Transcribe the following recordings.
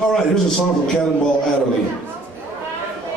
All right, here's a song from Cannonball Adderley.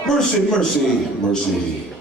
Mercy, mercy, mercy.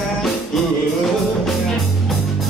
The.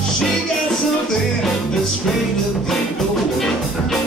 She got something that's stranger than gold.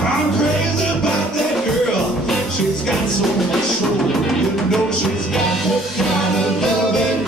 I'm crazy about that girl. She's got so much soul. You know she's got that kind of loving,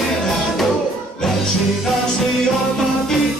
and I know that she knocks me on my feet.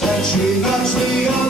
That she knocks me on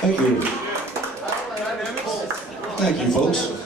Thank you. Thank you, folks.